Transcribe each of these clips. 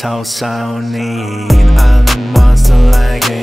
how sound need. I'm a monster like it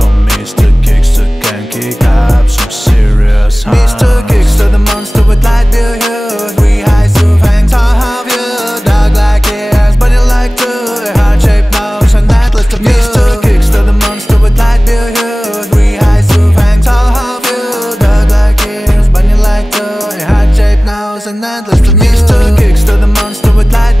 night List of knees to kicks to the monster with light